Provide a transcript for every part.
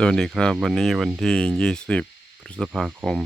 สวัสดีครับ วันนี้วันที่ 20 พฤษภาคม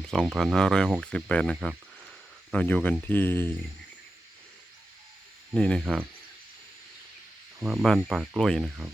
2568 นะครับ เราอยู่กันที่ นี่นะครับ ว่าบ้านป่ากล้วยนะครับ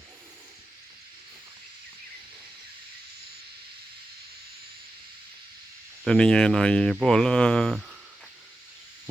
ตอนนี้หน่อยพวกละ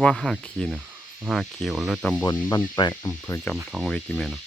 ว่าห้าขีนะว่าห้าขีแล้วตำบลบ้านแปะอำเภอจำทองเวกิเมนเนะ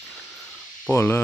พวกละ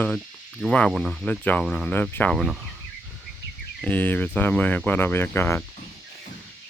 ว่าบนเนาะแล้วเจ้าเนาะแล้วชาวเนาะ นี่เป็นสายเมืองกว่าบรรยากาศ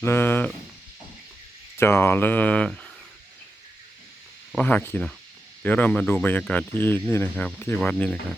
เลอจอเลอว่าหาคีนะเดี๋ยวเรามาดูบรรยากาศที่นี่นะครับ ที่วัดนี้นะครับ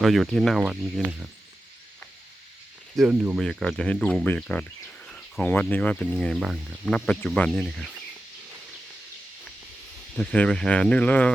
เราอยู่ที่หน้าวัดเมื่อกี้นะครับเดินอยู่บรรยากาศจะให้ดูบรรยากาศของวัดนี้ว่าเป็นยังไงบ้างครับณปัจจุบันนี้นะครับถ้าเคยไปหานี่แล้ว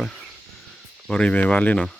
บริเวณวัดเลยเนาะ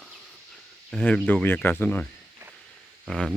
ให้ดูบรรยากาศสักหน่อย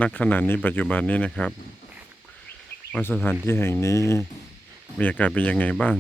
นักขณะนี้ปัจจุบันนี้นะครับ ว่าสถานที่แห่งนี้บรรยากาศเป็นยังไงบ้าง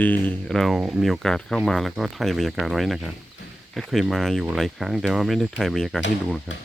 ดีเรามีโอกาสเข้ามาแล้วก็ถ่ายบรรยากาศไว้นะครับ ก็เคยมาอยู่หลายครั้ง แต่ว่าไม่ได้ถ่ายบรรยากาศให้ดูนะครับ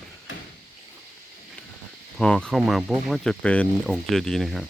พอเข้ามาปุ๊บก็จะเป็นองค์เจดีย์นะครับ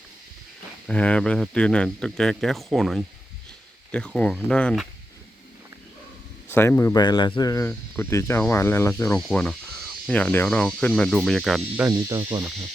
ไปหาไปตื่นหน่อยต้องแก้แก้โคหน่อย แก้โคด้านซ้ายมือไปลายเสื้อกุฏิเจ้าวาดและลายเสื้อโรงครัวเนาะ เนี่ยเดี๋ยวเราขึ้นมาดูบรรยากาศด้านนี้ต่อก่อนนะครับ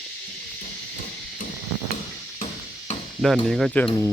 ด้านนี้ก็จะมี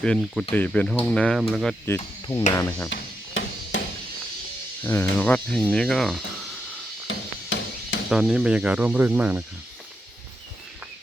เป็นกุฏิเป็นห้องน้ำแล้วก็ติดทุ่งนานะครับวัดแห่งนี้ก็ ตอนนี้บรรยากาศร่มรื่นมากนะครับ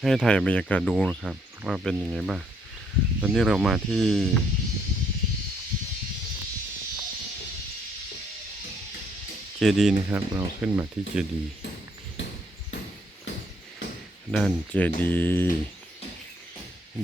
ให้ถ่ายบรรยากาศดูนะครับ ว่าเป็นยังไงบ้างตอนนี้เรามาที่ ดีย์นะครับ เราขึ้นมาที่เจดีย์ด้านเจดีย์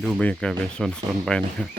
ดูบรรยากาศไปโซนๆไปนะครับ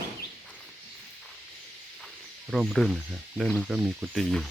ร่มรื่นนะครับด้านนี้ก็มีกุฏิอยู่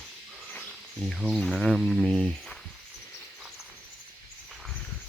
มีห้องน้ำมี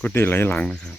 กุฏิหลายหลังนะครับ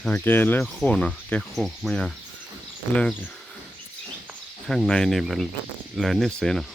ถ้าแกเลิกโค่เนาะแกโคไม่อยากเลิกข้างในเนี่ยเป็นแลนิสเซเนาะ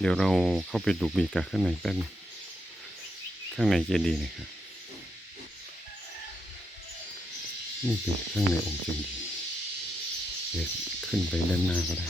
เดี๋ยวเราเข้าไปดูบรรยากข้างในแป๊บนึงข้างในเจดีย์นะครับนี่เป็นข้างในองค์เจดีย์เดี๋ยวขึ้นไปด้านหน้าก็ได้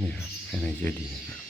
นี่ครับภายในเจดีย์นะครับ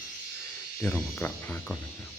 เดี๋ยวเรามากราบพระก่อนนะครับ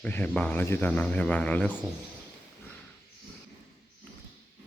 ไปแห่บาแล้วจิตานาแห่บาแล้วเลิกโค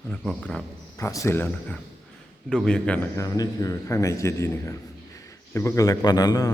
แล้วก็กราบพระเสร็จแล้วนะครับ ดูบรรยากาศนะครับ นี่คือข้างในเจดีย์นะครับเดี๋ยวเพิ่งกันแหลกว่านั้นแล้ว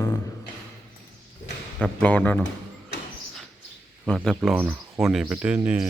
ดับปลอดแล้วเนาะว่าดับปลอเนาะคนในประเทศนี่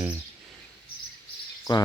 กว่า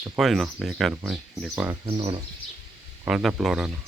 จะพ่อยเนาะบรรยากาศพ่อยเดี๋ยวกว่าข้างนอกเนาะกว่าดับปลอดแล้วเนาะ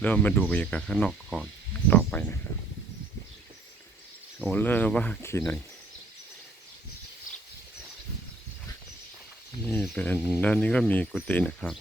เริ่มมาดูบรรยากาศข้างนอกก่อนต่อไปนะครับโอ้เลอว่าขี่ไหนอย นี่เป็นด้านนี้ก็มีกุฏินะครับ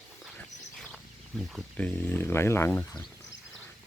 มีกุฏิหลายหลังนะครับ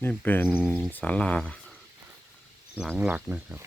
นี่เป็นศาลาหลังหลักนะครับ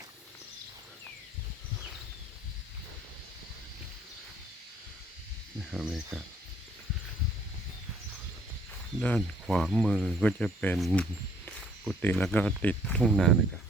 นะครับนี่ครับด้านขวามือก็จะเป็นกุฏิแล้วก็ติดทุ่งนานะครับ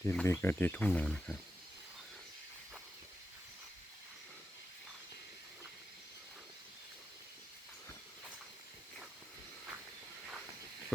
ติดเบกติดทุ่งนานะครับ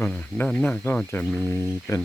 ก็ด้านหน้าก็จะมีเป็น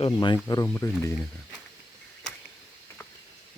ต้นไม้ก็ร่มรื่นดีนะครับ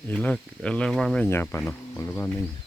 อีเลิกเลิกว่าไม่หยาบปะเนาะหรือว่าไม่หยาบ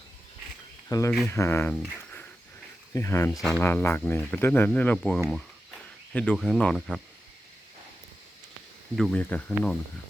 ถ้าเลิกวิหารวิหารศาลาหลักเนี่ยเป็นต้นไหนนี่เราปวดกันมดให้ดูข้างนอกนะครับ ดูบรรยากาศข้างนอกนะครับ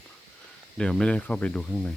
เดี๋ยวไม่ได้เข้าไปดูข้างใน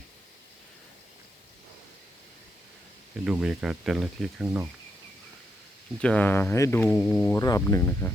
ให้ดูบรรยากาศแต่ละที่ข้างนอก จะให้ดูรอบหนึ่งนะครับ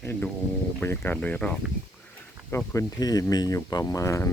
ให้ดูบรรยากาศโดยรอบ ก็พื้นที่มีอยู่ประมาณ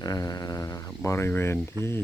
เอ่อบริเวณที่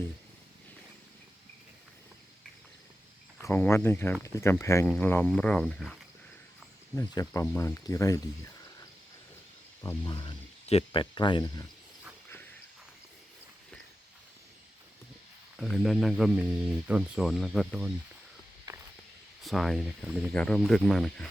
ของวัดนี่ครับ ที่กำแพงล้อมรอบนะครับ น่าจะประมาณกี่ไร่ดี ประมาณเจ็ดแปดไร่นะครับ เออด้านนั้นก็มีต้นสนแล้วก็ต้นทรายนะครับบรรยากาศร่มรื่นมากนะครับ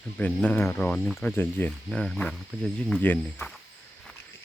ถ้าเป็นหน้าร้อนนี่ก็จะเย็นหน้าหนาวก็จะยิ่งเย็นนะครับ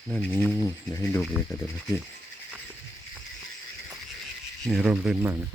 นั่นนี้เดี๋ยวให้ดูบรรยากาศเดี๋ยวนะพี่นี่ร่มรื่นมากนะ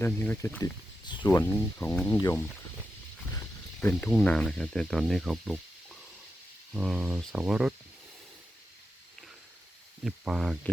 ด้านนี้ก็จะติดสวนของโยม เป็นทุ่งนานะครับ แต่ตอนนี้เขาปลูก สาวรสอีป่าแก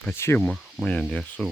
พาชิวมะไม่อย่างเดียวสู้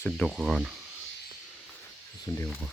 สิดกก่อนสุดเดียวก่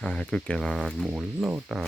อาคือแกลาหมูโลตา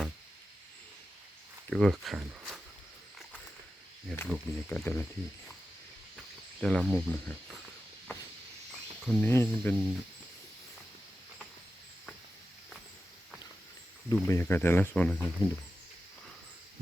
เกือขันเนี่ยลูกบรรยากาศแต่ละที่แต่ละมุมนะครับ คนนี้เป็นดูบรรยากาศแต่ละโซนนะครับให้ดู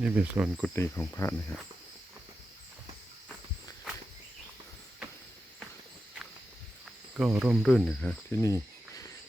นี่เป็นโซนกุฏิของพระนะครับ ก็ร่มรื่นนะครับที่นี่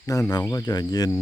หน้าหนาวก็จะเย็น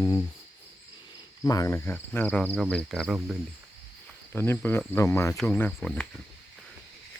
มากนะครับ หน้าร้อนก็บรรยากาศร่มรื่นดี ตอนนี้เรามาช่วงหน้าฝนนะครับ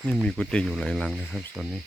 นี่มีกุฏิอยู่หลายหลังนะครับ ตอนนี้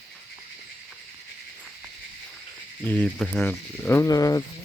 อีแบบเออแล้ว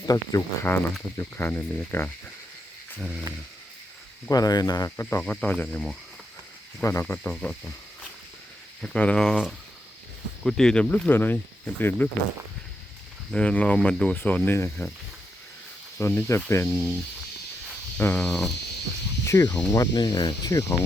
ตัดจุกคาเนาะตัดจุกคาในบรรยากาศอ่า กว่าเลยนะก็ต่อก็ต่อจากไหนหมอกว่าเราก็ต่อก็ต่อแล้วก็เรากุฏิจะลึกเลยหน่อยกุฏิลึกเลยเดินเรามาดูโซนนี้นะครับ โซนนี้จะเป็นชื่อของวัดนี่ชื่อของ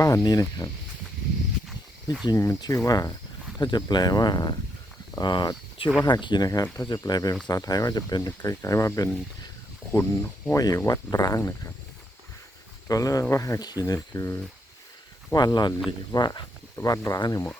บ้านนี้นะครับ ที่จริงมันชื่อว่าถ้าจะแปลว่าชื่อว่าฮาคีนะครับ ถ้าจะแปลเป็นภาษาไทยว่าจะเป็นคล้ายๆว่าเป็นขุนห้วยวัดร้างนะครับ ตัวเลือกว่าฮาคีเนี่ยคือว่าหลอดหลีว่าวัดร้างเนี่ยหมด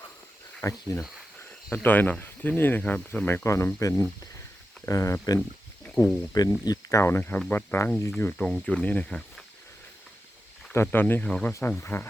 ฮาคีเนาะมาต่อยหน่อยที่นี่นะครับ สมัยก่อนมันเป็นเอ่อเป็นกู่เป็นอิฐเก่านะครับ วัดร้างอยู่อยู่ตรงจุดนี้นะครับแต่ตอนนี้เขาก็สร้างพระ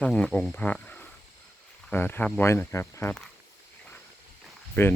สร้างองค์พระเอ่อทับไว้นะครับทับเป็น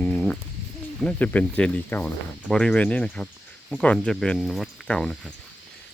น่าจะเป็นเจดีย์เก่านะครับ บริเวณนี้นะครับ เมื่อก่อนจะเป็นวัดเก่านะครับ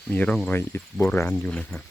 มีร่องรอยอิฐโบราณอยู่นะครับ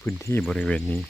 พื้นที่บริเวณนี้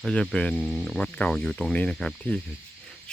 ก็จะเป็นวัดเก่าอยู่ตรงนี้นะครับ ที่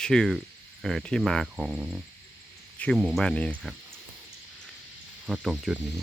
ชื่อเอ่อที่มาของชื่อหมู่บ้านนี้นะครับก็ตรงจุดนี้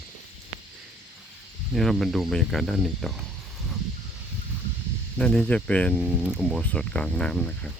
นี่เรามาดูบรรยากาศด้านนี้ต่อ ด้านนี้จะเป็นอุโบสถกลางน้ำนะครับ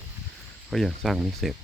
ก็ยังสร้างไม่เสร็จ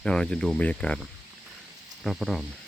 เดี๋ยวเราจะดูบรรยากาศรอบๆ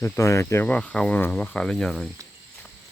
แต่ต่อยแกว่าเขาหน่อยว่าเขาเล่นยังไง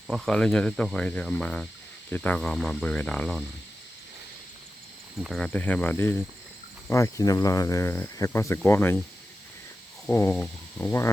ว่าเขาเล่นยังได้ตัวใครเดี๋ยวมากีตาก็มาเบอร์ดาล่อนแต่ก็จะให้บาดีว่าคิดนำเราเลยให้ก็สกอหน่อยโคว่า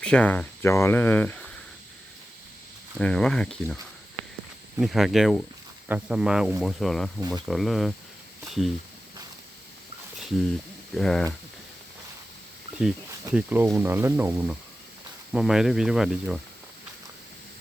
พี่าจอเลยเออว่าหาคิดเนาะนี่ค่ะแกอาสมาอุโบสถล้วอุโบสถเลยทีทีเอ่อ ทีทีโกลมเนาะแล้วหนมเนาะมาไม่ได้วิธีว่าดีจ้ะ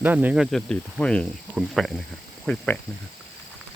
ด้านนี้ก็จะติดห้อยขุนแปะนะครับ ห้อยแปะนะครับ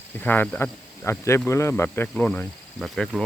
ที่ขาอัดอัดเจ็บเบอร์เลอร์แบบแป๊กโลหน่อยแบบแป๊กโล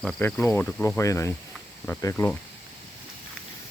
แบบแป๊กโลตึกโลห้อยไหนแบบแป๊กโล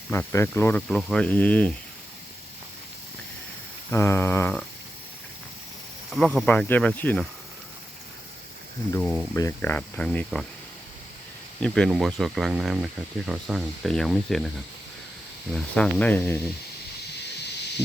แบบแป๊กโลตึกโลห้อยอีอ่าว่าขาปาแกบาชีเนาะดูบรรยากาศทางนี้ก่อน นี่เป็นอุโบสถกลางน้ำนะครับ ที่เขาสร้างแต่ยังไม่เสร็จนะครับ สร้างได้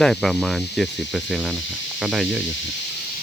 ได้ประมาณเจ็ดสิบเปอร์เซ็นแล้วนะครับ ก็ได้เยอะอยู่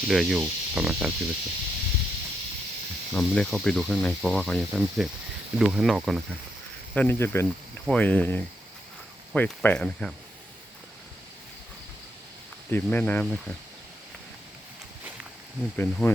เหลืออยู่ประมาณสามสิบเปอร์เซ็นเราไม่ได้เข้าไปดูข้างในเพราะว่าเขายังทำไม่เสร็จไปดูข้างนอกก่อนนะครับด้านนี้จะเป็นห้วยห้วยแปะนะครับติดแม่น้ำนะครับ นี่เป็นห้วย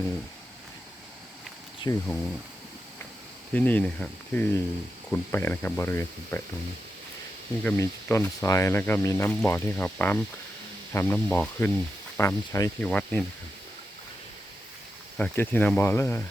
ชื่อของ ที่นี่นะครับที่ขุนแปะนะครับ บริเวณขุนแปะตรงนี้ นี่ก็มีต้นทรายแล้วก็มีน้ำบ่อที่เขาปั๊มทำน้ำบ่อขึ้นปั๊มใช้ที่วัดนี่นะครับอาเกตินาบอลเลอร์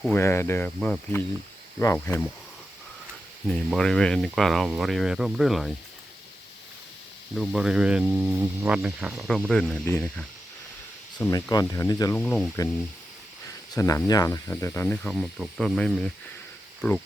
กูแอเดอเมื่อพี่ว่าวแค่หมนี่บริเวณกว่าเราบริเวณร่มรื่นไหลดูบริเวณวัดนะครับร่มรื่นดีนะครับสมัยก่อนแถวนี้จะโล่งๆเป็น สนามหญ้านะครับแต่ตอนนี้เขามาปลูกต้นไม้เมปลูก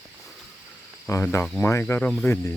ออดอกไม้ก็ร่มรื่นดี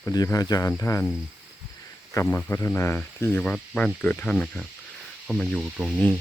พอดีพระอาจารย์ท่านกลับมาพัฒนาที่วัดบ้านเกิดท่านนะครับ ก็มาอยู่ตรงนี้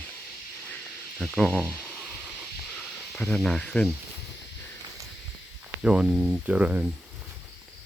แล้วก็พัฒนาขึ้น โยนเจริญ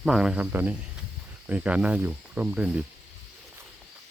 มากนะครับ ตอนนี้บรรยากาศน่าอยู่ร่มรื่นดี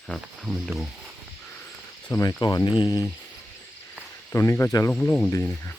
ครับถ้ามาดู สมัยก่อนนี่ ตรงนี้ก็จะโล่งๆดีนะครับ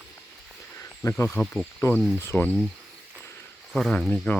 แล้วก็เขาปลูกต้นสนฝรั่งนี่ก็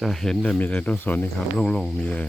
จะเห็นแต่มีแต่ต้นสนนี่ครับโล่งๆมีแต่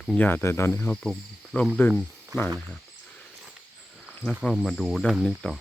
ทุ่งหญ้าแต่ตอนนี้เขาปลูกร่มรื่นมากนะครับ แล้วก็มาดูด้านนี้ต่อ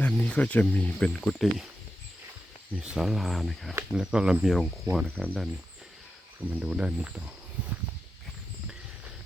ด้านนี้ก็จะมีเป็นกุฏิมีศาลานะครับ แล้วก็เรามีโรงครัวนะครับ ด้านนี้ก็มาดูด้านนี้ต่อ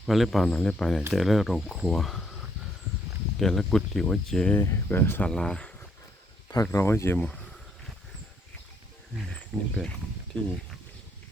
ว่าเล่ป่าหน่อยเล่ป่าเนี่ยจะเลิกโรงครัวแกละกุฏิว่าเจก็ศาลาภาคราว่าเจหมดนี่เป็นที่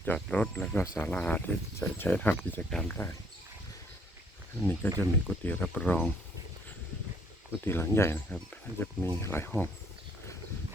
จอดรถแล้วก็ศาลาที่ใช้ทำกิจกรรมได้นนี้ก็จะมีกุฏิรับรอง กุฏิหลังใหญ่นะครับจะมีหลายห้อง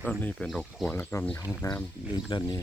ก็นี่เป็นโรงครัวแล้วก็มีห้องน้ำด้านนี้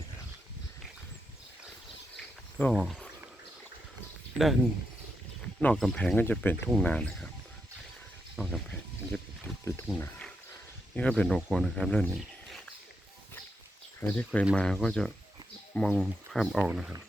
ก็ด้าน นอกกำแพงก็จะเป็นทุ่งนานะครับ นอกกำแพงก็จะเป็นทุ่งนา นี่ก็เป็นโรงครัวนะครับด้านนี้ ใครที่เคยมาก็จะมองภาพออกนะครับ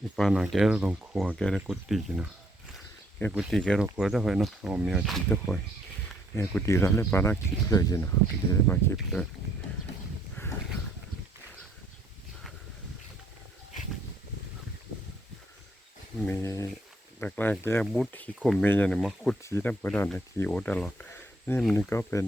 อีปานาแกโรงครัวแกได้กุฏิเนาะแกกุฏิแกโรงครัวต้องคอยเนาะอ๋อมีอาชีพต้องคอย Eh, kuti rale para kipre jena. Kuti rale para มีแรกๆแกมุดที่คมเมย์เนี่ยมาขุดสีน้ำกระดานในทีโอตลอดนี่มันก็เป็น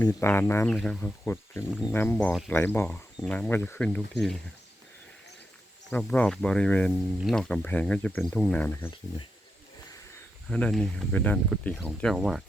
มีตาน้ำนะครับเขาขุดน้ำบ่อไหลบ่อ น้ำก็จะขึ้นทุกที่นะครับรอบๆบริเวณนอกกำแพงก็จะเป็นทุ่งนานะครับส่วนใหญ่แล้วด้านนี้ครับเป็นด้านกุฏิของเจ้าวาด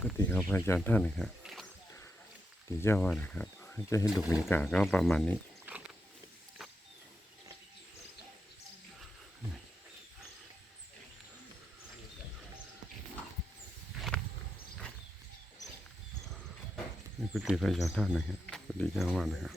กุฏิของพระอาจารย์ท่านนะครับ กุฏิเจ้าอาวาดนะครับ จะให้ดูบรรยากาศก็ประมาณนี้นี่กุฏิพระอาจารย์ท่านนะครับกุฏิเจ้าวาดนะครับ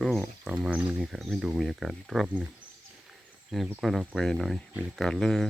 ก็ประมาณนี้ครับไม่ดูบรรยากาศรอบหนึงนี่พวกเราไปหน่อยบรรยากาศเลย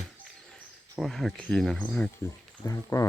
ว่าห้าคีนะว่าห้าคีแล้วก็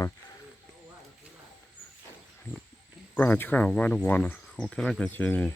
ก็ข้าวว่าดวันโอเคแล้วก็เชนี่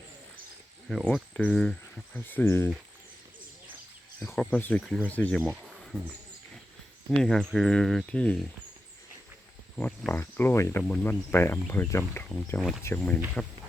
เออโอ๊ตตือภาษีข้อภาษีคือภาษีเยอะหมดอืมนี่ค่ะคือที่วัดป่ากล้วยตำบลบ้านแปะอำเภอจำทองจังหวัดเชียงใหม่ครับ